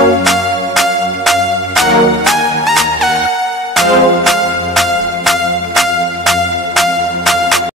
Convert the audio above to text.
you